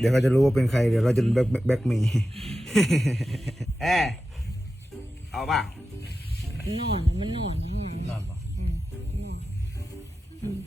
เดี๋ยวเขาจะรู้ว่าเป็นใคร เดี๋ยวเราจะแบ็คแบ็คมีแอะเอาป่ะมันนอนมันนอนนะนอนป่ะอืมนอนอืม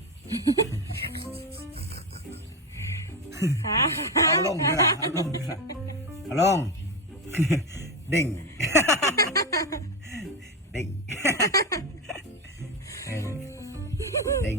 ขาเอาลงดีกว่าเอาลงดีกว่าเอาลงเด้งเด้งเออเด้ง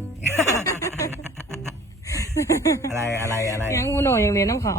อะไรอะไรอะไรยังมูโนยังเรียนน้ำเขา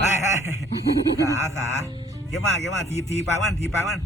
ไปไปขาขาเกี่ยวมาเกี่ยวมาทีบทีบปากมันทีบปากมัน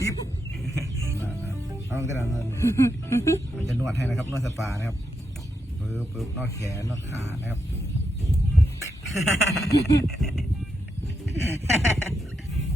ทีบเอาลงกระดานเงินมันจะนวดให้นะครับนวดสปานะครับปึ๊บปึ๊บนวดแขนนวดขานะครับ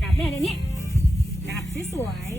กลับแม่เดี๋ยวนี้กลับสวย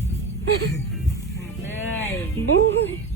ๆกลับเลยบู๊ฮักแ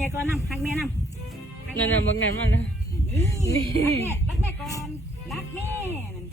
ม่ก่อนน้ำฮักแม่น้ำนั่นน่ะบักไหนมาเลยนี่รักแม่รักแม่ก่อนรักแม่นั่น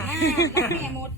อ่ารักแม่หมด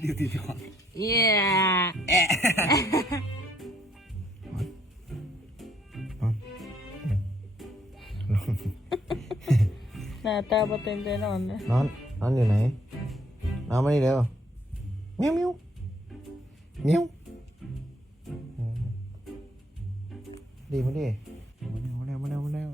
เดี๋ยวทีจอนเย้แอะนอนหน้าตาบ่เต็มใจนอนเลยนอนนอนอยู่ไหนนอนมานี่เร็วเมียวเมียวเมียว ดีมาดิมาเร็วมาเร็วมาเร็ว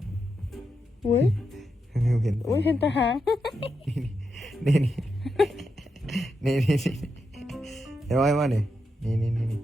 อุ้ยมาเร็วเห็นอุ้ยเห็นทหารนี่นี่นี่นี่นี่เห็นไหมมาดินี่นี่นี่นี่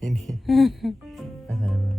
นี่นี่ไปไหนมา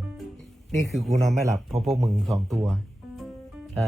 นี่คือกูนอนไม่หลับเพราะพวกมึงสองตัวใช่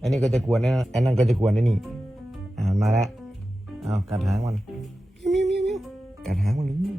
อันนี้ก็จะกวนไอ้นั่นไอ้นั่นก็จะกวนไอ้นี่อ่ามาแล้วอ้าวกัดหางมันมิวมิวมิวมิวกัดหางมันเลย